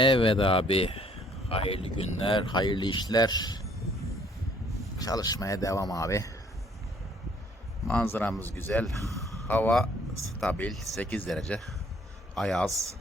Evet abi. Hayırlı günler, hayırlı işler. Çalışmaya devam abi. Manzaramız güzel. Hava stabil 8 derece. Ayaz.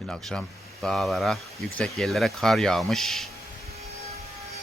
Dün akşam dağlara, yüksek yerlere kar yağmış.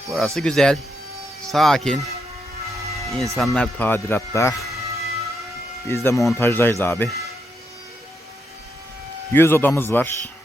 Burası güzel. Sakin. İnsanlar tadilatta. Biz de montajdayız abi. 100 odamız var.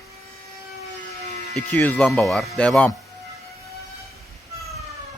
200 lamba var. Devam.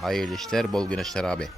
Hayırlı işler, bol güneşler abi.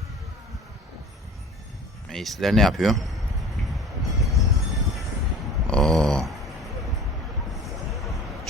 Meisler ne yapıyor? Oo.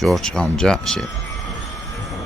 George amca şey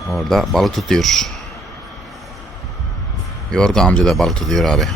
orada balık tutuyor. Yorga amca da balık tutuyor abi.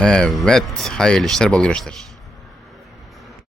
Evet, hayırlı işler, bol güneşler.